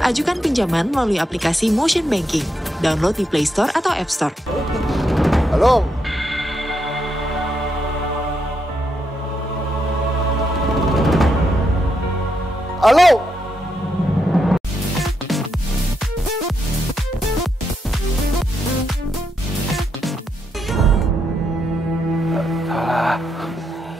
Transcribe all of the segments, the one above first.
Ajukan pinjaman melalui aplikasi Motion Banking. Download di Play Store atau App Store. Halo. Halo.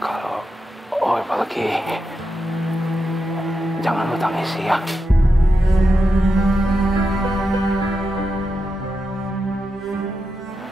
Kalau Oi pergi, jangan lu tangisi ya.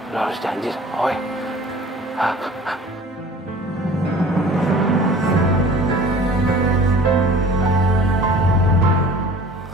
Lo harus janji Oi.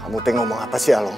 Kamu teh ngomong apa sih, Along?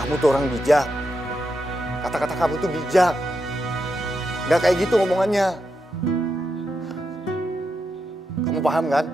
Kamu tuh orang bijak. Kata-kata kamu tuh bijak. Gak kayak gitu ngomongannya. Kamu paham kan?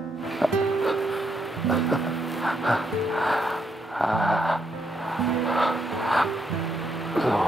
Lo,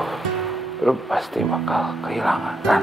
lo pasti bakal kehilangan kan?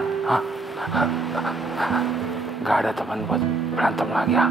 Gak ada teman buat berantem lagi ya?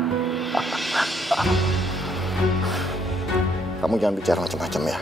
Kamu jangan bicara macam-macam ya.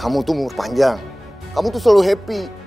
Kamu tuh umur panjang. Kamu tuh selalu happy.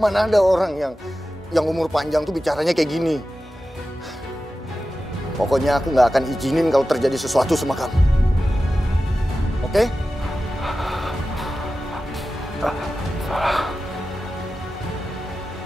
Mana ada orang yang yang umur panjang tuh bicaranya kayak gini. Pokoknya aku nggak akan izinin kalau terjadi sesuatu sama kamu. Oke?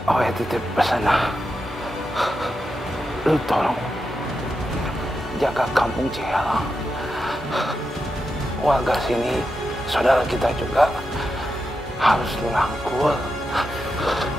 Oh ya titip pesan. Lu tolong jaga kampung Cihalang. Warga sini, saudara kita juga harus lu あっ。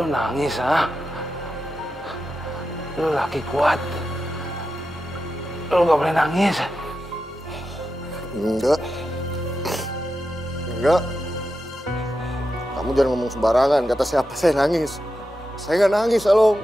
Lu nangis ah. Lu laki kuat. Lu gak boleh nangis. Enggak. Enggak. Kamu jangan ngomong sembarangan. Kata siapa saya nangis. Saya nggak nangis, Along.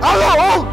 Halo.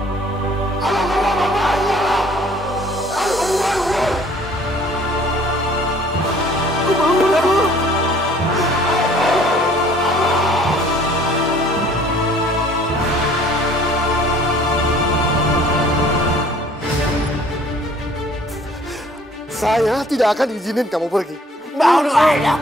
Saya tidak akan izinin kamu pergi. Baru ada.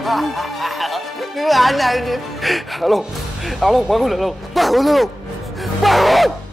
Gimana ini? Halo, halo, bangun, halo. Bangun, halo. Bangun!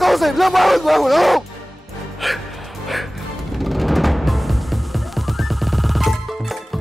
Kau saya bilang bangun, bangun, halo.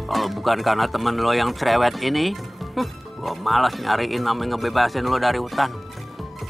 Kalau bukan karena temen lo yang cerewet ini, gue malas nyariin namanya ngebebasin lo dari hutan.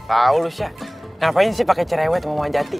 Tahu lu sih. Ngapain sih pakai cerewet sama Jati?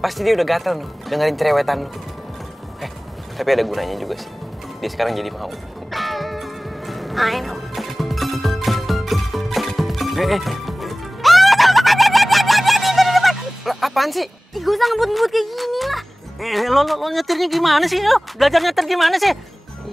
Pasti dia udah gatel nih dengerin cerewetan lu. Eh, tapi ada gunanya juga sih. Dia sekarang jadi mau. I know. Eh, eh, apaan sih? Ih, gak usah ngebut-ngebut kayak gini lah. eh, lo, lo, lo nyetirnya gimana sih lo? Belajar nyetir gimana sih?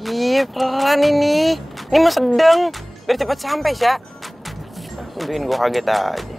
Ih, pelan ini. Ini mah sedang. Biar cepat sampai, Sya. Ah, Bikin gua kaget aja.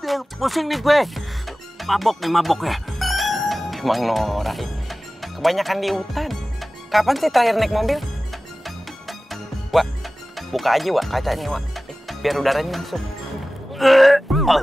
Eh, Pusing nih gue. Mabok nih, mabok ya. Emang norak ya. Kebanyakan di hutan. Kapan sih terakhir naik mobil? Wak, buka aja, Wak, kacanya, Wak. Eh, biar udaranya masuk. Oh,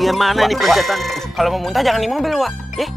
Iya mana nih pencetan? Kalau mau muntah jangan di mobil, Wak. Eh,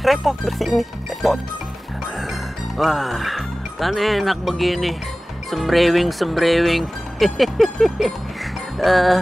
repot bersih ini, repot. Wah, kan enak begini. Sembrewing, sembrewing. uh.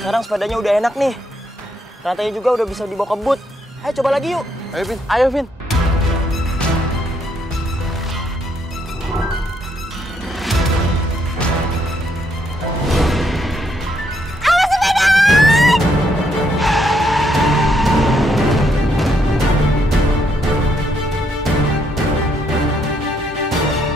Sekarang sepedanya udah enak nih. Rantainya juga udah bisa dibawa ke boot. Ayo coba lagi yuk. Ayo, Vin. Ayo, Vin.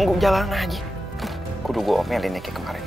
Ganggu jalan aja. Kudu gue omelin nih kayak kemarin.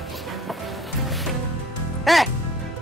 Eh,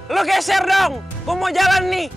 lo geser dong. Gue mau jalan nih.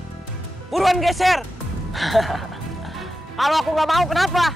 Buruan geser. Kalau aku nggak mau, kenapa?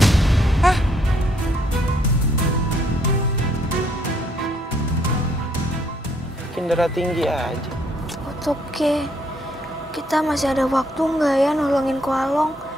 Darah tinggi aja. It's okay. Kita masih ada waktu nggak ya nolongin Koalong?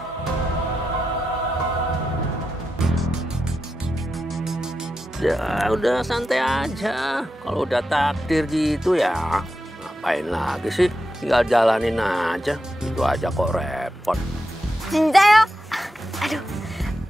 Ya udah santai aja. Kalau udah takdir gitu ya ngapain lagi sih? Tinggal jalanin aja. Itu aja kok repot. Cinta ya? Aduh,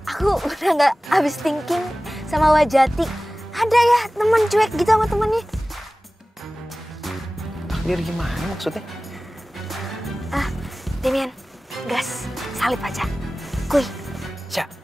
aku udah nggak habis thinking sama Wajati. Ada ya temen cuek gitu sama temennya. Takdir gimana maksudnya? Ah, Demian, gas, salip aja. Kuy,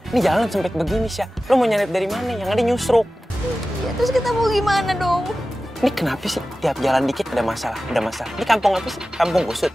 ini jalan sempit begini, Sya. Lo mau nyalip dari mana? Yang ada nyusruk. ya terus kita mau gimana dong? Ini kenapa sih tiap jalan dikit ada masalah, ada masalah. Ini kampung apa sih? Kampung kusut.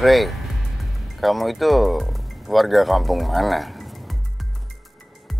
Ray, kamu itu warga kampung mana?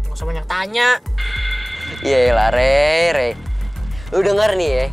Nggak usah banyak tanya. Iya lah, Re, Re. Lu denger nih ya,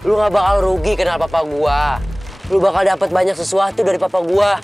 lu gak bakal rugi kenal papa gua. Lu bakal dapat banyak sesuatu dari papa gua.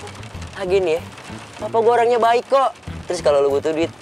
Lagi nih ya, papa gua orangnya baik kok. Terus kalau lu butuh duit,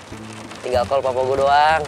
tinggal call papa gua doang.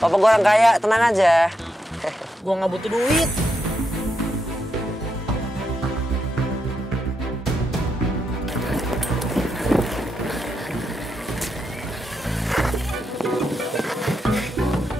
Papa gua orang kaya, tenang aja. Gua nggak butuh duit.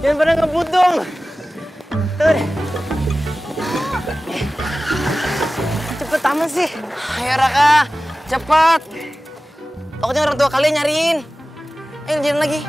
Jangan pada ngebut dong. Tuh amat sih. Ayo Raka, cepet. Pokoknya orang tua kalian nyariin. Ayo jalan lagi.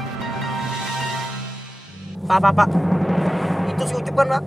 Pak, pak, pak. Itu si Ucup kan, pak.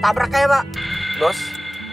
Tabrak aja, pak. Bos,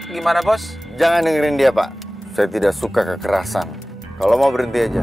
gimana bos? Jangan dengerin dia, Pak. Saya tidak suka kekerasan. Kalau mau berhenti aja.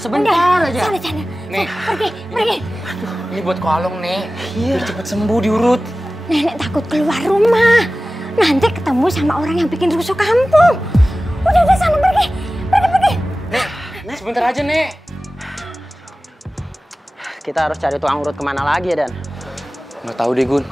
Nek. Sebentar aja. Sana, sana. Nek. Pergi, pergi. Ini buat kolong nih. Biar cepet sembuh diurut. Nenek takut keluar rumah. Nanti ketemu sama orang yang bikin rusuh kampung. Udah, udah sana pergi. Pergi, pergi. Nek, sebentar aja nek. Kita harus cari tukang urut ke mana lagi ya, Dan? Nggak tahu deh Gun.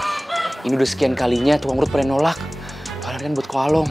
Ini udah sekian kalinya tukang urut pada nolak. Padahal kan buat kolong.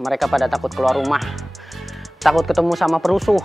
Mereka pada takut keluar rumah. Takut ketemu sama perusuh.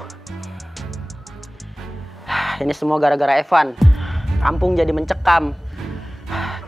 Ini semua gara-gara Evan. Kampung jadi mencekam.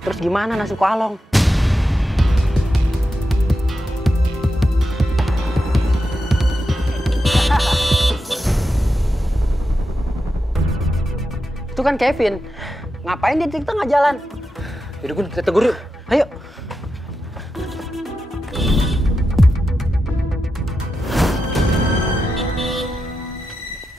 Terus gimana nasib Kualong? Itu kan Kevin. Ngapain dia di tengah jalan? Yaudah Gun, kita tegur yuk. Ayo.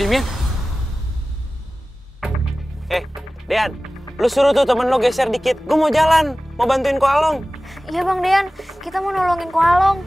Demian. Eh, Dean, lu suruh tuh temen lo geser dikit. Gue mau jalan, mau bantuin Koalong. Iya Bang Dean, kita mau nolongin Koalong.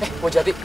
Eh, Wajati.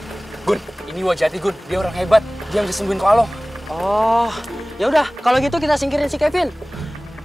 Gun, ini Wajati Gun. Dia orang hebat. Dia bisa sembuhin kolong. Oh, ya udah. Kalau gitu kita singkirin si Kevin.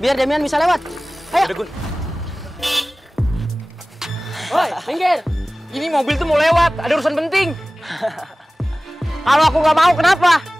Biar Demian bisa lewat. Ayo. Udah Gun. Woi, minggir. Ini mobil tuh mau lewat. Ada urusan penting. Kalau aku nggak mau, kenapa?